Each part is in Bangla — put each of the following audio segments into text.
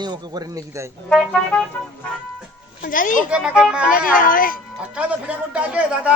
জানি ওকে করে নাকি তো কোনটা আগে দাদা।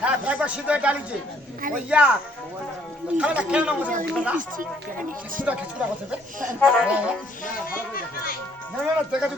হ্যাঁ ফেরবার সিদ্ধ ডালিছে ওই খাওয়া কেন না না না না দেখা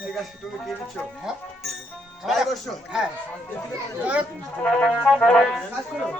ঠিক আছে তুমি কি দিচ্ছ হ্যাঁ হ্যাঁ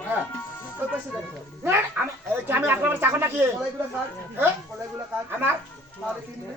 হ্যাঁ আমি আপনার চাকর নাকি? আমার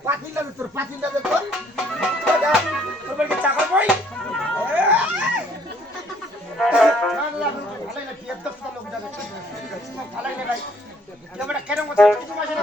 পাতিল লাগে তোর পাতিল লাগে তোর তোর চাকর বই ভালোই না বিয়ের দশ লোক ভাই এবার কেন কথা কিছু মাসে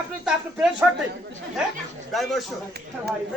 আপনি তো আপনি প্লেন শর্ট নেই। হ্যাঁ?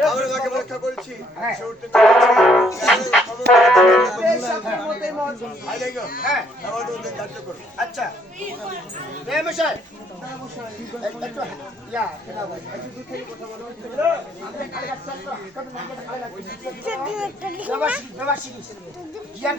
আমরা যাকে পরীক্ষা করেছি হ্যাঁ। সে উঠতে হ্যাঁ আচ্ছা। একটু ইয়া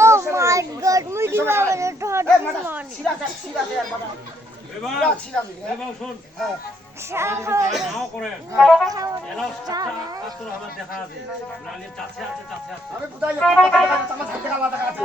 Oh মন হ্যাঁ দেখা আছে নালে আছে চাচ্ছে আছে আমি কোথায় আমার হাতে আলাদা আছে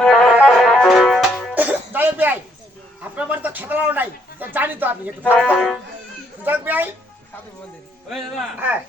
যাই আপনার বাড়ি তো খেতলাও নাই জানি তো আপনি একটু যাক ভাই? হ্যাঁ।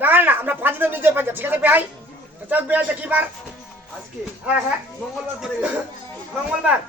হ্যাঁ আমরা পাঁচ দিন নিজে পাঞ্জা ঠিক আছে ভাই? তো যাক ভাই কি বার আজকে হ্যাঁ হ্যাঁ। মঙ্গলবার মঙ্গলবার?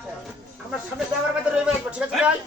আমরা সামনে দেওয়ার মধ্যে রবিবার আসব, ঠিক আছে ভাই?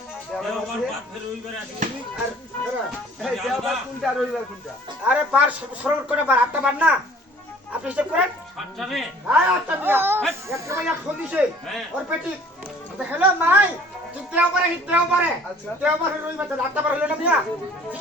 আর কোনটা রবিবার কোনটা? আরে বার সরল করে বার আটটা বার না। আপনি হিসেব করেন। হ্যাঁ আটটা বিয়া একটা মাইয়া ফোন দিছে। হ্যাঁ। ওর পেটি। হ্যালো মাই পারে পারে। আচ্ছা। রবিবার আটটা বার হলো না বিয়া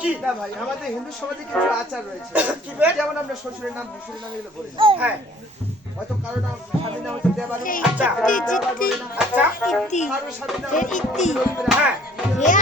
কি না ভাই আমাদের হিন্দু সমাজে কিছু আচার রয়েছে। কি বে? যেমন আমরা শ্বশুরের নাম শ্বশুরের নাম এগুলো বলি। হ্যাঁ। হয়তো কারও নাম স্বামীর নাম হচ্ছে দেবার আচ্ছা। আচ্ছা। ইতি কারও স্বামীর নাম সে ইতি হ্যাঁ।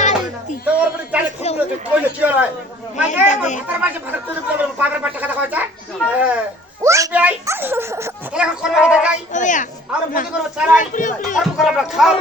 আর ইতি। তো বলে তাহলে খুব কইলে কি হয়? মানে ভাতার মাঝে ভাতার তৈরি করবে পাগের বাচ্চা কথা কইতা হ্যাঁ। ওই ভাই তাহলে এখন করবে কথা যাই ওয়া আমরা বদি চালাই আর করে আমরা খাও।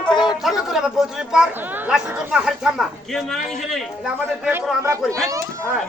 খাবে করে আমরা বৌদির পার লাস্টে করব হারি থাম্মা কে মারা গেছে রে? আমাদের বিয়ে করো আমরা করি। হ্যাঁ।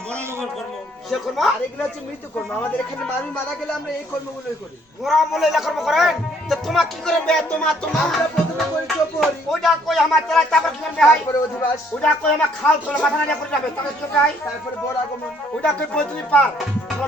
কর্ম। আর এগুলো হচ্ছে মৃত্যু কর্ম। আমাদের এখানে মানুষ মারা গেলে আমরা এই কর্মগুলোই করি। মোরা বলে এটা করব করেন? তো তোমার কি করে বে তোমার তোমার আমরা প্রথমে করি চোপরি ওইটা কই আমার চালাই তারপর কি করবে হয়? তারপরে অধিবাস। ওইটা কই আমার খাল তোলা মাথা না করে যাবে তাহলে কি হয়? তারপরে বড় আগমন। ওইটা কই পার?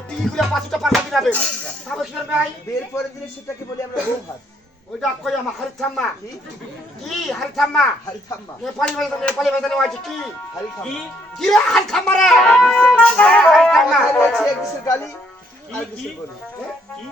টিকি করে পাঁচটা পার কাটি যাবে তারপর কি করবে হয়? বের পরের দিনে সেটাকে বলি আমরা বউ ভাত ওইটা কই আমা হরিথাম্মা কি? হরিথাম্মা হরিথাম্মা হারি থাম্মা নেপালি ভাষা নেপালি ভাষা নেওয়া আছে কি? হারি থাম্মা কি রে হরিথাম্মা রে? হরিথাম্মা থাম্মা মাথায় রয়েছে এক দেশের গালি। আর দেশের বলি। কি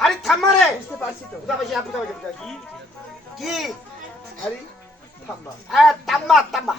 হরিথাম্মা রে? বুঝতে পারছি তো। বুঝা পাইছি আপনি বুঝা পাইছি কি? কি? হারি হ্যাঁ তাম্মা তাম্মা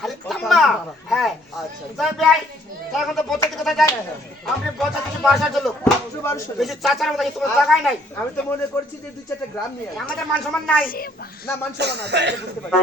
হ্যাঁ। আচ্ছা যাই ভাই তাই এখন তো বলতে কথা যায়? আপনি বলতে কিছু বাসা চলো মাত্র চাচার মতো তোমার জায়গায় নাই। আমি তো মনে করছি যে দুই চারটা গ্রাম নিয়ে আমাদের মান সম্মান নাই। না মানুষ না সেটা বুঝতে পারছি।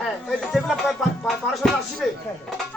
হ্যাঁ যেগুলো পা- পা- পা- আসবে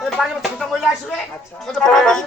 এই বাড়ির ছোট মহিলা আসবে আচ্ছা। ছোট বড় বেশি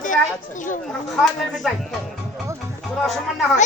খাওয়া নেমে যায়। কোনো অসম্মান না হয়।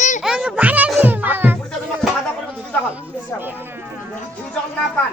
খাওয়া দাওয়া করবে ধুতি যখন ধুতি না পান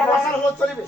বর্ষার হলো চলিবে।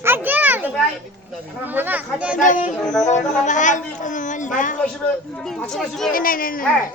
না হ্যাঁ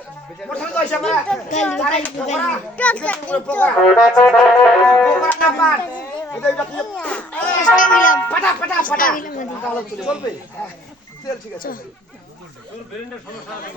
চলবে। ঠিক আছে। ভাই তোর ব্রেনের সমস্যা আছে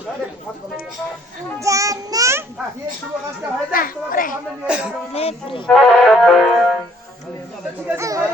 বিয়ের শুভ কাজটা হয়ে যাক তোমাকে সামনে নিয়ে যাব ঠিক আছে ভাই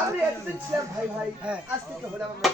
আমি এতদিন ছিলাম ভাই ভাই আজ আমরা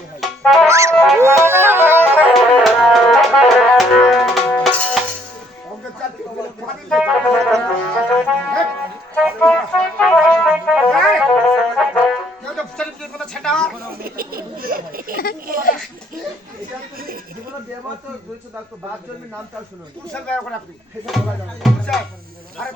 আর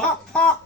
ফক ফক।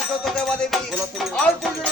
যত দেবা দেবী আর পুজো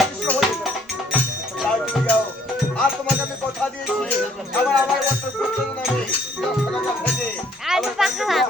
কৃষ্ণ হয়ে যাও তুমি আমি আমার আমার বছর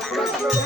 করতে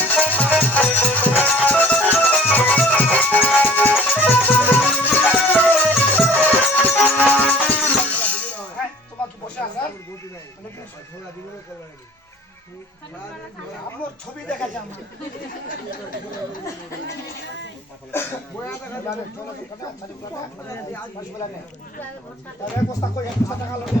বস্তা কই, এক বস্তা টাকা লাগে।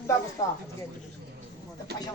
দুটা বস্তা। পয়সা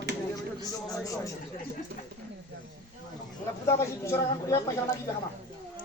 বুদা পাইছি দুশো টাকা করে পয়সা না দিবে আমার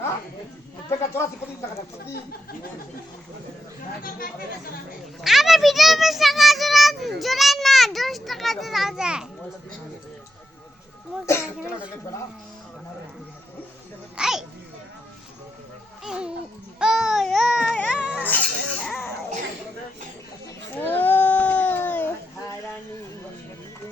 হ্যাঁ টাকা না 10 টাকা জোড়া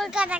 মোর কথা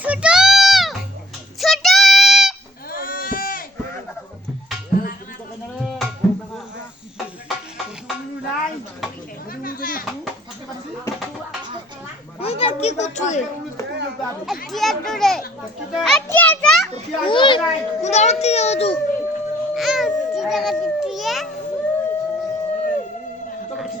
Mau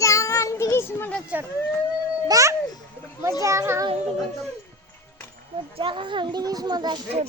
jangan digis mendecut. Dan mau jangan digis. Mau jangan digis mendecut.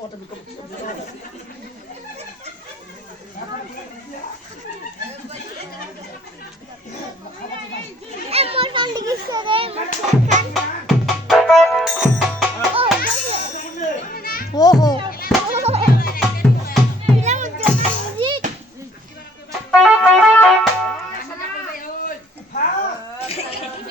কান কান মতো বিকম এই মোর কান দিকে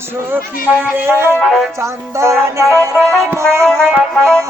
সখী রে চন্দনের মহবা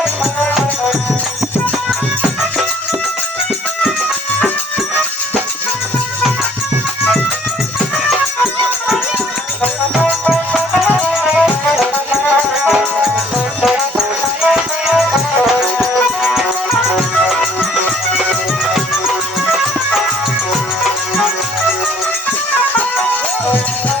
Thank.